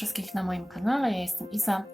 wszystkich na moim kanale. Ja jestem Iza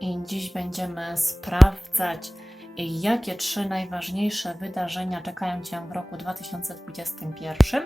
i dziś będziemy sprawdzać, jakie trzy najważniejsze wydarzenia czekają Cię w roku 2021.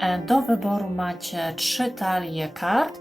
E, Do wyboru macie trzy talie kart.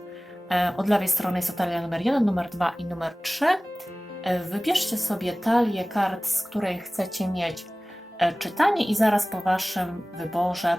E, Od lewej strony jest talia numer 1, numer 2 i numer 3. E, Wybierzcie sobie talię kart, z której chcecie mieć czytanie i zaraz po Waszym wyborze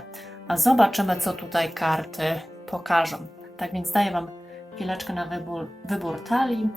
zobaczymy, co tutaj karty pokażą. Tak więc daję Wam chwileczkę na wybór, wybór talii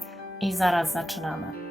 i zaraz zaczynamy.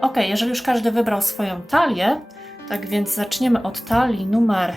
Ok, jeżeli już każdy wybrał swoją talię, tak więc zaczniemy od talii numer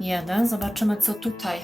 1. Zobaczymy, co tutaj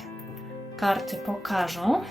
karty pokażą.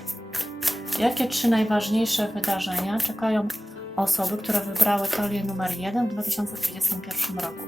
Jakie trzy najważniejsze wydarzenia czekają osoby, które wybrały talię numer 1 w 2021 roku?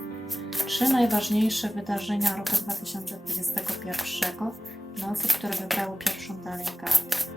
Trzy najważniejsze wydarzenia roku 2021 dla osób, które wybrały pierwszą kart.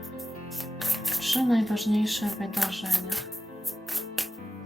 Trzy najważniejsze wydarzenia.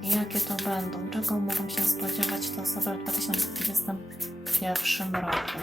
Jakie to będą? Czego mogą się spodziewać te osoby w 2021 roku?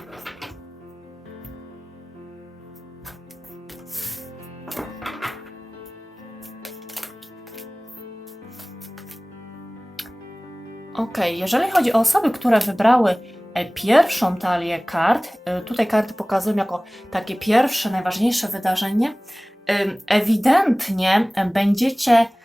Ok, jeżeli chodzi o osoby, które wybrały pierwszą talię kart, e, tutaj karty pokazują jako takie pierwsze, najważniejsze wydarzenie, ym, ewidentnie e, będziecie e,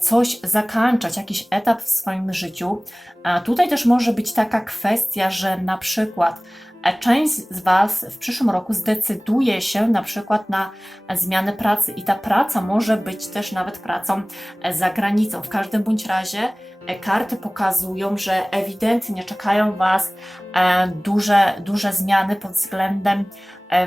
coś zakończać, jakiś etap w swoim życiu. A tutaj też może być taka kwestia, że na przykład e, część z Was w przyszłym roku zdecyduje się na przykład na zmianę pracy i ta praca może być też nawet pracą e, za granicą. W każdym bądź razie e, karty pokazują, że ewidentnie czekają Was e, duże, duże zmiany pod względem e,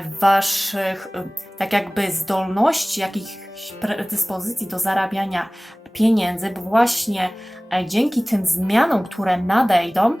Waszych e, tak jakby zdolności, jakichś predyspozycji do zarabiania pieniędzy, bo właśnie e, dzięki tym zmianom, które nadejdą,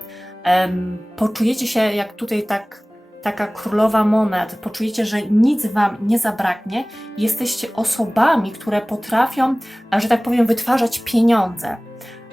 poczujecie się jak tutaj tak taka królowa monet, poczujecie, że nic Wam nie zabraknie, jesteście osobami, które potrafią, e, że tak powiem, wytwarzać pieniądze.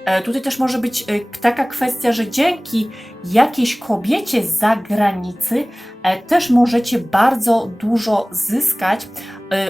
E, Tutaj też może być taka kwestia, że dzięki jakiejś kobiecie z zagranicy też możecie bardzo dużo zyskać.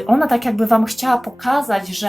Ona tak jakby Wam chciała pokazać, że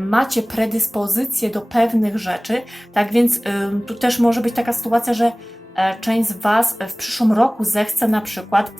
macie predyspozycję do pewnych rzeczy, tak więc e, tu też może być taka sytuacja, że e, część z Was w przyszłym roku zechce na przykład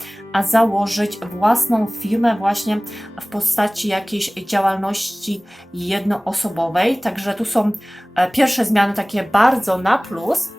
założyć własną firmę właśnie w postaci jakiejś działalności jednoosobowej. Także tu są e, pierwsze zmiany takie bardzo na plus.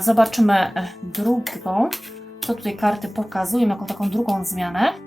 Zobaczymy e, drugą, co tutaj karty pokazują jako taką drugą zmianę.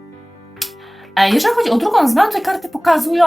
E, Jeżeli chodzi o drugą zmianę, tutaj karty pokazują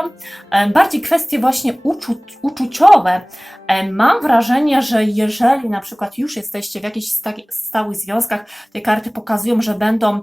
e, bardziej kwestie właśnie uczu uczuciowe. E, Mam wrażenie, że jeżeli na przykład już jesteście w jakichś sta stałych związkach, te karty pokazują, że będą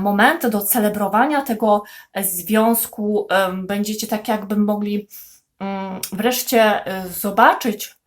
momenty do celebrowania tego związku, będziecie tak jakby mogli mm, wreszcie zobaczyć,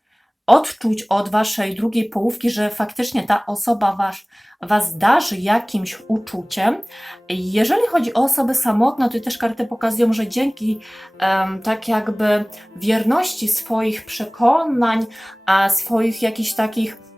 odczuć od waszej drugiej połówki, że faktycznie ta osoba was, was darzy jakimś uczuciem. Jeżeli chodzi o osoby samotne, to też karty pokazują, że dzięki em, tak jakby wierności swoich przekonań, a swoich jakichś takich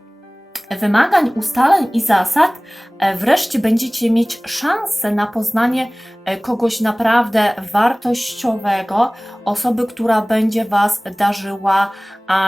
wymagań, ustaleń i zasad, e, wreszcie będziecie mieć szansę na poznanie e, kogoś naprawdę wartościowego, osoby, która będzie Was darzyła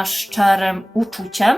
szczerym uczuciem.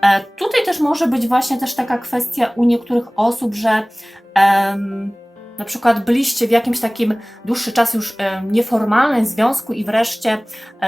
E, Tutaj też może być właśnie też taka kwestia u niektórych osób, że em, na przykład byliście w jakimś takim dłuższy czas już nieformalnym związku i wreszcie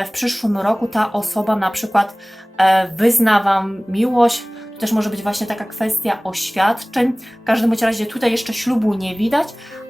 w przyszłym roku ta osoba na przykład wyzna Wam miłość. Też może być właśnie taka kwestia oświadczeń. W każdym bądź razie tutaj jeszcze ślubu nie widać,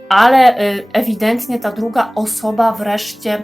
ale y, ewidentnie ta druga osoba wreszcie y,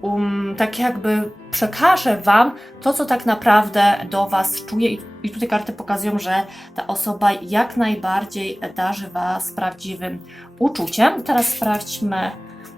um, tak jakby przekaże Wam to, co tak naprawdę do Was czuje. I tutaj karty pokazują, że ta osoba jak najbardziej darzy Was prawdziwym uczuciem. Teraz sprawdźmy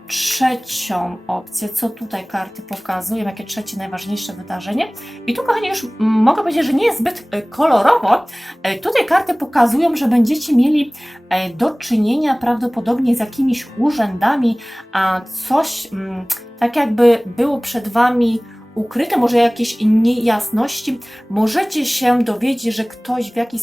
trzecią opcję, co tutaj karty pokazują, jakie trzecie najważniejsze wydarzenie. I tu, kochani, już mogę powiedzieć, że nie jest zbyt e, kolorowo. E, Tutaj karty pokazują, że będziecie mieli e, do czynienia prawdopodobnie z jakimiś urzędami, a coś mm, tak jakby było przed Wami ukryte, może jakieś niejasności. Możecie się dowiedzieć, że ktoś w jakiś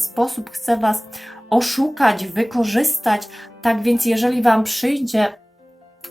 sposób chce Was oszukać, wykorzystać. Tak więc, jeżeli Wam przyjdzie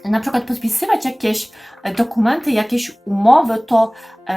na przykład podpisywać jakieś e, dokumenty, jakieś umowy, to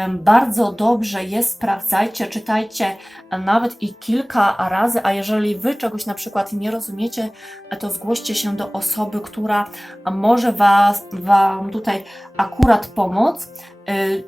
bardzo dobrze jest, sprawdzajcie, czytajcie e, nawet i kilka razy, a jeżeli Wy czegoś na przykład nie rozumiecie, e, to zgłoście się do osoby, która może was, Wam tutaj akurat pomóc.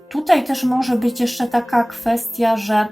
Tutaj też może być jeszcze taka kwestia, że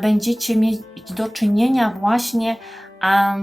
będziecie mieć do czynienia właśnie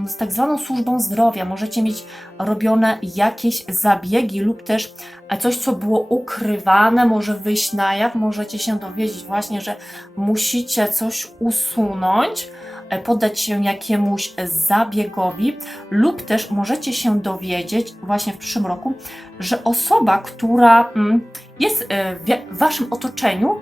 z tak zwaną służbą zdrowia. Możecie mieć robione jakieś zabiegi lub też e, coś, co było ukrywane, może wyjść na jaw, możecie się dowiedzieć właśnie, że musicie coś usunąć, e, poddać się jakiemuś zabiegowi lub też możecie się dowiedzieć właśnie w przyszłym roku, że osoba, która mm, jest e, w waszym otoczeniu,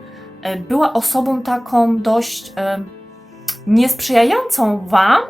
była osobą taką dość niesprzyjającą wam,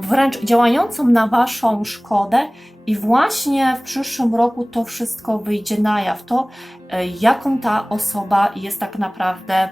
wręcz działającą na waszą szkodę i właśnie w przyszłym roku to wszystko wyjdzie na jaw. To, e, jaką ta osoba jest tak naprawdę e,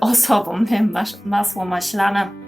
osobą. Masło maślane.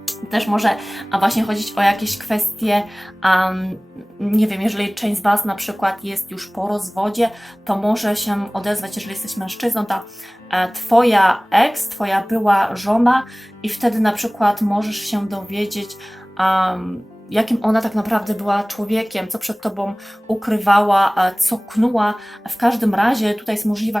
Też może właśnie chodzić o jakieś kwestie, um, nie wiem, jeżeli część z Was na przykład jest już po rozwodzie, to może się odezwać, jeżeli jesteś mężczyzną, ta e, Twoja ex, Twoja była żona i wtedy na przykład możesz się dowiedzieć, um, jakim ona tak naprawdę była człowiekiem, co przed tobą ukrywała, co knuła. W każdym razie tutaj jest możliwa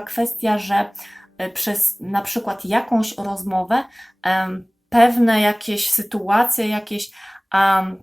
kwestia, że e, przez na przykład jakąś rozmowę em, pewne jakieś sytuacje, jakieś em,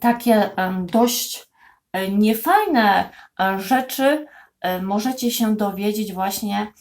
takie em, dość e, niefajne e, rzeczy możecie się dowiedzieć właśnie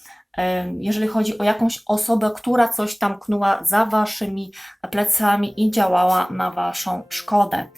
jeżeli chodzi o jakąś osobę, która coś tam knuła za waszymi plecami i działała na waszą szkodę.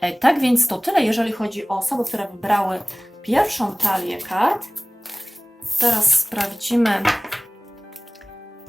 E, Tak więc to tyle, jeżeli chodzi o osoby, które wybrały pierwszą talię kart. Teraz sprawdzimy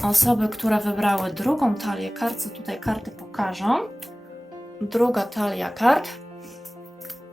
osoby, które wybrały drugą talię kart, co tutaj karty pokażą. Druga talia kart.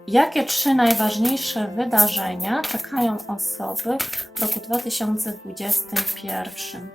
Jakie trzy najważniejsze wydarzenia czekają osoby w roku 2021?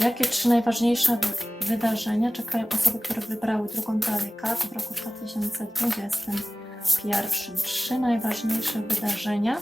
Jakie trzy najważniejsze wy- wydarzenia czekają osoby, które wybrały drugą talię kart w roku 2021? Trzy najważniejsze wydarzenia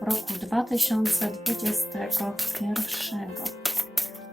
roku 2021.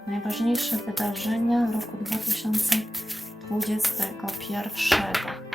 Najważniejsze wydarzenia roku 2021.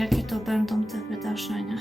Jakie to będą te wydarzenia?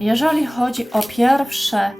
Jeżeli chodzi o pierwsze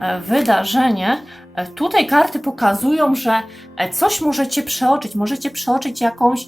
e, wydarzenie, e, tutaj karty pokazują, że e, coś możecie przeoczyć. Możecie przeoczyć jakąś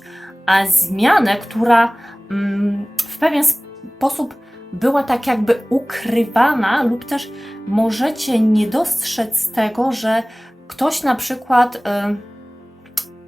zmianę, która mm, w pewien sposób była tak jakby ukrywana, lub też możecie nie dostrzec tego, że ktoś na przykład,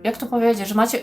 jak to powiedzieć, że macie,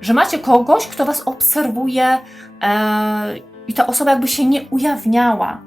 że macie kogoś, kto was obserwuje e, i ta osoba jakby się nie ujawniała.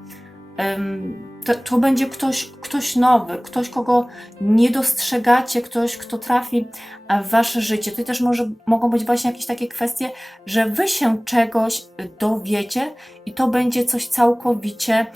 Em, to, to będzie ktoś, ktoś nowy, ktoś, kogo nie dostrzegacie, ktoś, kto trafi e, w wasze życie. To też może, mogą być właśnie jakieś takie kwestie, że wy się czegoś dowiecie i to będzie coś całkowicie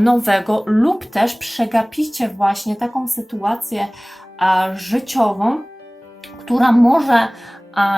nowego, lub też przegapicie właśnie taką sytuację e, życiową, która może e,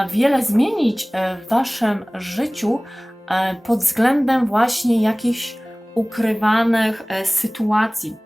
wiele zmienić e, w waszym życiu e, pod względem właśnie jakichś ukrywanych e, sytuacji.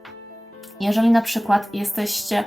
Jeżeli na przykład jesteście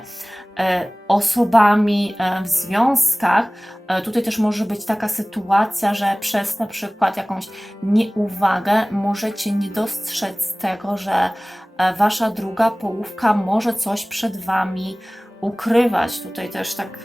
osobami w związkach, tutaj też może być taka sytuacja, że przez na przykład jakąś nieuwagę możecie nie dostrzec tego, że wasza druga połówka może coś przed wami ukrywać. Tutaj też tak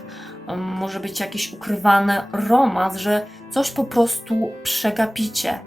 może być jakiś ukrywany romans, że coś po prostu przegapicie.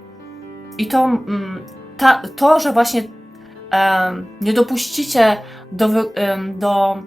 I to, mm, ta, to że właśnie nie dopuścicie do, do,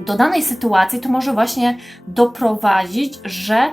do danej sytuacji, to może właśnie doprowadzić, że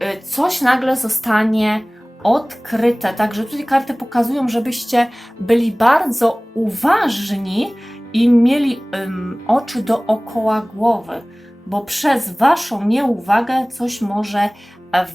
e, coś nagle zostanie odkryte. Także tutaj karty pokazują, żebyście byli bardzo uważni i mieli em, oczy dookoła głowy, bo przez Waszą nieuwagę coś może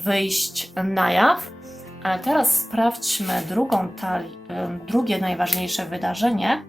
wyjść na jaw. A teraz sprawdźmy drugą talię, em, drugie najważniejsze wydarzenie.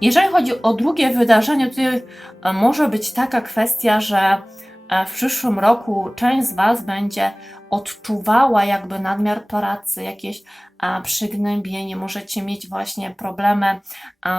Jeżeli chodzi o drugie wydarzenie, tutaj e, może być taka kwestia, że e, w przyszłym roku część z Was będzie odczuwała jakby nadmiar pracy, jakieś przygnębienie, możecie mieć właśnie problemy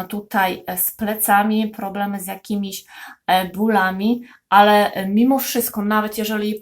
tutaj e, z plecami, problemy z jakimiś e, bólami, ale e, mimo wszystko, nawet jeżeli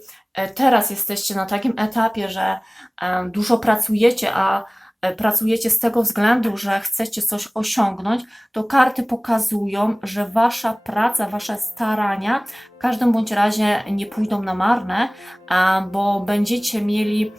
teraz jesteście na takim etapie, że dużo pracujecie, a pracujecie z tego względu, że chcecie coś osiągnąć, to karty pokazują, że wasza praca, wasze starania w każdym bądź razie nie pójdą na marne, bo będziecie mieli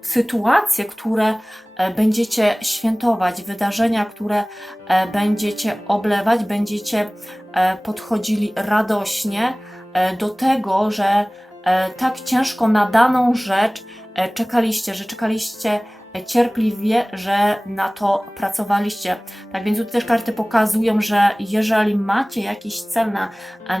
sytuacje, które e, będziecie świętować, wydarzenia, które e, będziecie oblewać, będziecie e, podchodzili radośnie e, do tego, że e, tak ciężko na daną rzecz e, czekaliście, że czekaliście e, cierpliwie, że na to pracowaliście. Tak więc tutaj też karty pokazują, że jeżeli macie jakiś cel na e,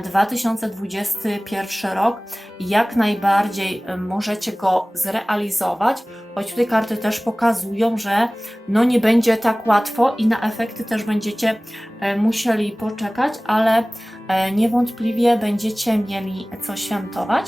2021 rok, jak najbardziej e, możecie go zrealizować, choć tutaj karty też pokazują, że no nie będzie tak łatwo i na efekty też będziecie e, musieli poczekać, ale e, niewątpliwie będziecie mieli co świętować.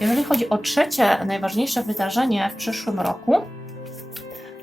Jeżeli chodzi o trzecie najważniejsze wydarzenie w przyszłym roku,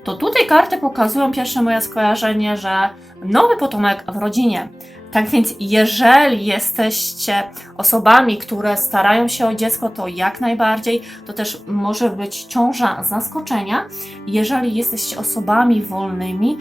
to tutaj karty pokazują pierwsze moje skojarzenie, że nowy potomek w rodzinie. Tak więc, jeżeli jesteście osobami, które starają się o dziecko, to jak najbardziej to też może być ciąża zaskoczenia. Jeżeli jesteście osobami wolnymi,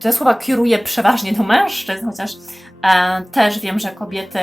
te słowa kieruję przeważnie do mężczyzn, chociaż e, też wiem, że kobiety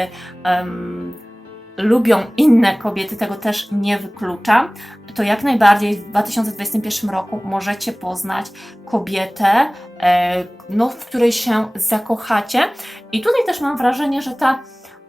lubią inne kobiety, tego też nie wykluczam, to jak najbardziej w 2021 roku możecie poznać kobietę, e, no, w której się zakochacie. I tutaj też mam wrażenie, że ta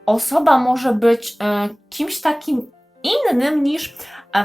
osoba może być e, kimś takim innym niż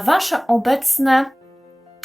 wasze obecne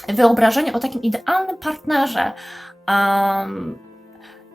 wyobrażenie o takim idealnym partnerze. Um,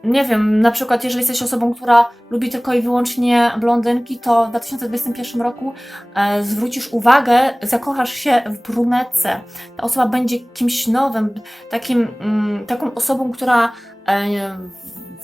nie wiem, na przykład jeżeli jesteś osobą, która lubi tylko i wyłącznie blondynki, to w 2021 roku e, zwrócisz uwagę, zakochasz się w brunetce. Ta osoba będzie kimś nowym, takim, mm, taką osobą, która e,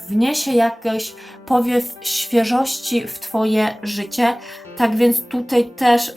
wniesie jakiś powiew świeżości w Twoje życie. Tak więc tutaj też,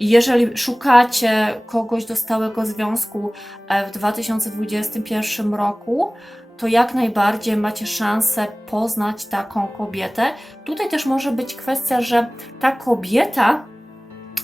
jeżeli szukacie kogoś do stałego związku e, w 2021 roku, to jak najbardziej macie szansę poznać taką kobietę. Tutaj też może być kwestia, że ta kobieta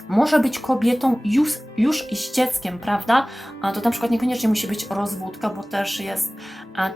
może być kobietą już, już i z dzieckiem, prawda? To na przykład niekoniecznie musi być rozwódka, bo też jest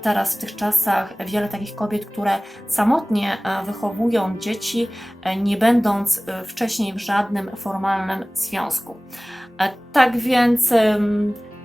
teraz w tych czasach wiele takich kobiet, które samotnie wychowują dzieci, e, nie będąc e, wcześniej w żadnym formalnym związku. E, Tak więc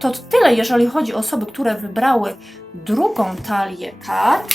to tyle, jeżeli chodzi o osoby, które wybrały drugą talię kart.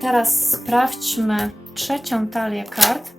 Teraz sprawdźmy trzecią talię kart.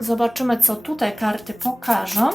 Zobaczymy, co tutaj karty pokażą.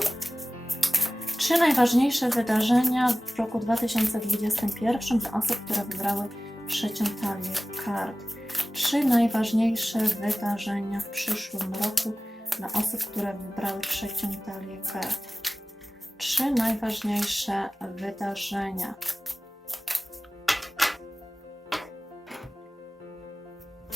Trzy najważniejsze wydarzenia w roku 2021 dla osób, które wybrały trzecią talię kart. Trzy najważniejsze wydarzenia w przyszłym roku dla osób, które wybrały trzecią talię kart. Trzy najważniejsze wydarzenia.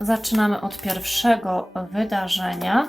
Zaczynamy od pierwszego wydarzenia.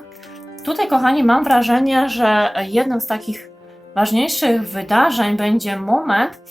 Tutaj, kochani, mam wrażenie, że jednym z takich ważniejszych wydarzeń będzie moment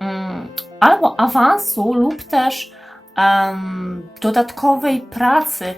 um, albo awansu, lub też dodatkowej pracy. E,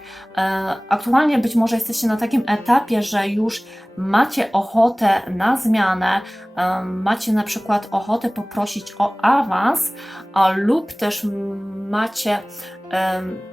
aktualnie być może jesteście na takim etapie, że już macie ochotę na zmianę, macie na przykład ochotę poprosić o awans, a, lub też macie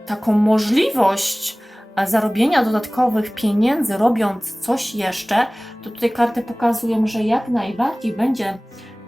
taką możliwość e, zarobienia dodatkowych pieniędzy, robiąc coś jeszcze, to tutaj karty pokazują, że jak najbardziej będzie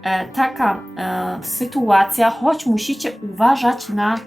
e, taka sytuacja, choć musicie uważać na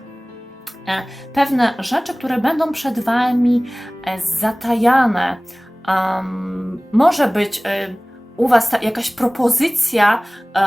pewne rzeczy, które będą przed Wami e, zatajane. Am, może być e, u Was ta, jakaś propozycja e,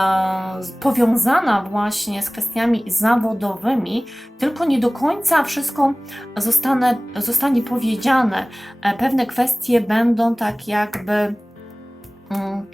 powiązana właśnie z kwestiami zawodowymi, tylko nie do końca wszystko zostanie, zostanie powiedziane. E, pewne kwestie będą tak jakby mm,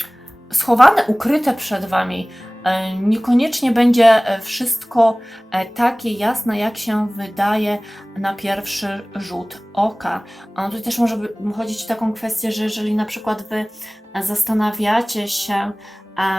schowane, ukryte przed Wami. E, Niekoniecznie będzie e, wszystko e, takie jasne, jak się wydaje na pierwszy rzut oka. A tutaj też może chodzić o taką kwestię, że jeżeli na przykład Wy zastanawiacie się,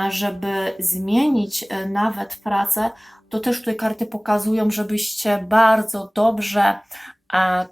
żeby zmienić nawet pracę, to też tutaj karty pokazują, żebyście bardzo dobrze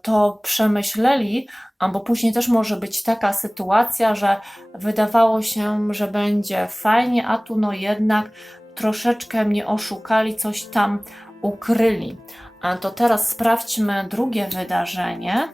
to przemyśleli, bo później też może być taka sytuacja, że wydawało się, że będzie fajnie, a tu no jednak troszeczkę mnie oszukali, coś tam ukryli. A to teraz sprawdźmy drugie wydarzenie.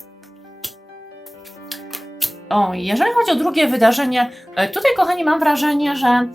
O, jeżeli chodzi o drugie wydarzenie, e, tutaj, kochani, mam wrażenie, że e,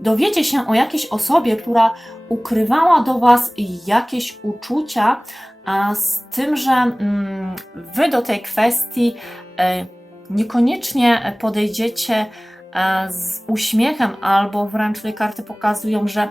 dowiecie się o jakiejś osobie, która ukrywała do Was jakieś uczucia, a z tym, że mm, Wy do tej kwestii e, niekoniecznie podejdziecie e, z uśmiechem, albo wręcz tutaj karty pokazują, że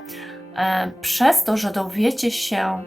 e, przez to, że dowiecie się,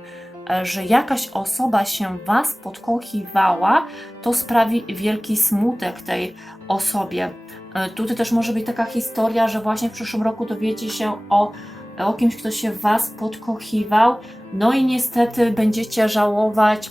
że jakaś osoba się Was podkochiwała, to sprawi wielki smutek tej osobie. Tutaj też może być taka historia, że właśnie w przyszłym roku dowiecie się o, o kimś, kto się Was podkochiwał, no i niestety będziecie żałować,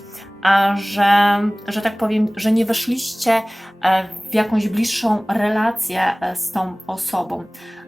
że, że tak powiem, że nie weszliście e, w jakąś bliższą relację e, z tą osobą.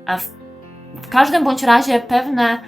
E, W, każdym bądź razie pewne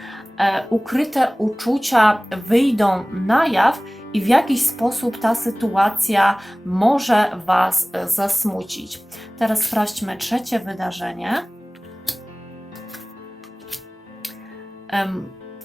ukryte uczucia wyjdą na jaw i w jakiś sposób ta sytuacja może Was zasmucić. Teraz sprawdźmy trzecie wydarzenie.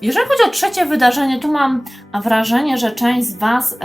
Jeżeli chodzi o trzecie wydarzenie, tu mam wrażenie, że część z Was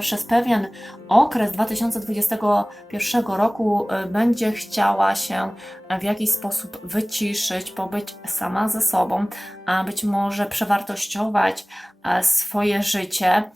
przez pewien okres 2021 roku e, będzie chciała się w jakiś sposób wyciszyć, pobyć sama ze sobą, a być może przewartościować e, swoje życie.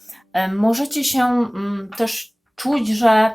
Możecie się mm, też czuć, że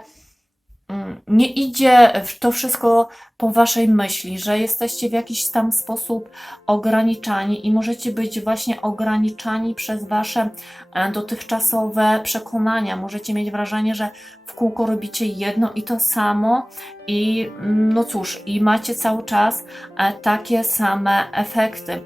nie idzie to wszystko po waszej myśli, że jesteście w jakiś tam sposób ograniczani i możecie być właśnie ograniczani przez wasze e, dotychczasowe przekonania. Możecie mieć wrażenie, że w kółko robicie jedno i to samo i mm, no cóż, i macie cały czas e, takie same efekty.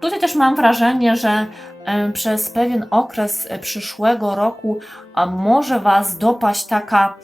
Tutaj też mam wrażenie, że em, przez pewien okres e, przyszłego roku może Was dopaść taka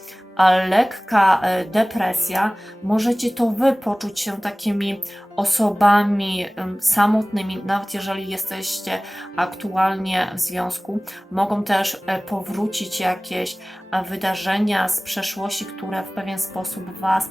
lekka e, depresja. Możecie to Wy poczuć się takimi osobami samotnymi, nawet jeżeli jesteście aktualnie w związku. Mogą też e, powrócić jakieś e, wydarzenia z przeszłości, które w pewien sposób Was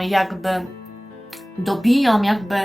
jakby dobiją, jakby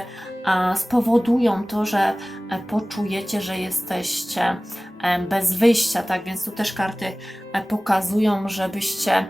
spowodują to, że poczujecie, że jesteście bez wyjścia, tak więc tu też karty pokazują, żebyście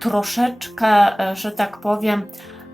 troszeczkę, e, że tak powiem,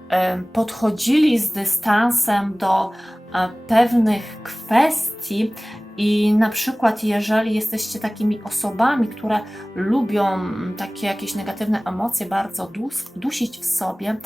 e, podchodzili z dystansem do e, pewnych kwestii i na przykład jeżeli jesteście takimi osobami, które lubią takie jakieś negatywne emocje bardzo dus, dusić w sobie,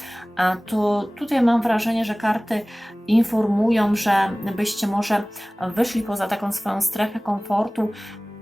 to tutaj mam wrażenie, że karty informują, że byście może wyszli poza taką swoją strefę komfortu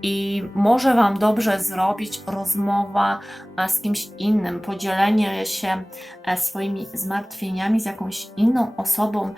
i może Wam dobrze zrobić rozmowa e, z kimś innym, podzielenie się e, swoimi zmartwieniami z jakąś inną osobą.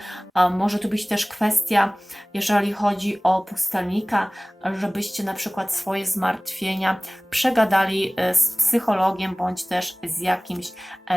Może to być też kwestia, jeżeli chodzi o pustelnika, żebyście na przykład swoje zmartwienia przegadali e, z psychologiem bądź też z jakimś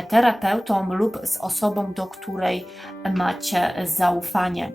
terapeutą lub z osobą, do której macie zaufanie.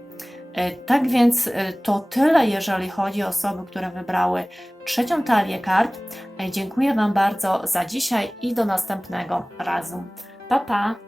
E, Tak więc e, to tyle, jeżeli chodzi o osoby, które wybrały trzecią talię kart. E, Dziękuję Wam bardzo za dzisiaj i do następnego razu. Pa, pa!